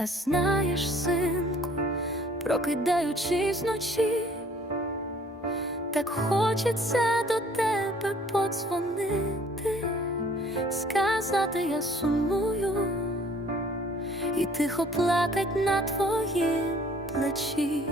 А знаєш, синку, прокидаючись вночі, так хочеться до тебе подзвонити, сказати я сумую і тихо плакать на твоїм плечі.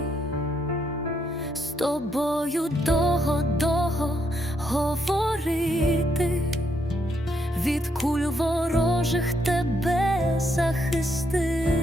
З тобою довго-довго говорити, від куль ворожих тебе захистити,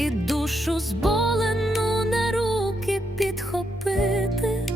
і душу зболену на руки підхопити,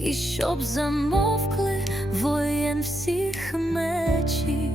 і щоб замовкли воєн всіх мечі.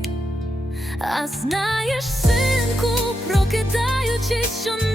А знаєш, синку, прокидаючись щоночі,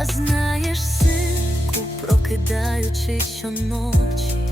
А знаєш, синку, прокидаючись щоночі,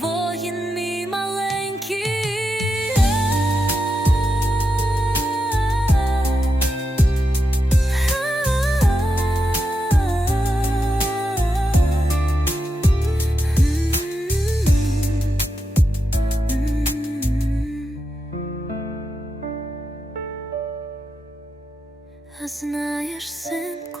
А знаєш, синку,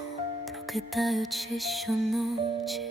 прокидаючи щоночі,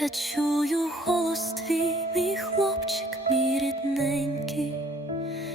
я чую голос твій, мій хлопчик, мій рідненький,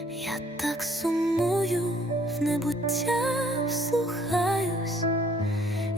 я так сумую в небуття вслухаюсь,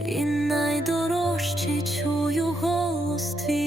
і найдорожчий чую голос твій.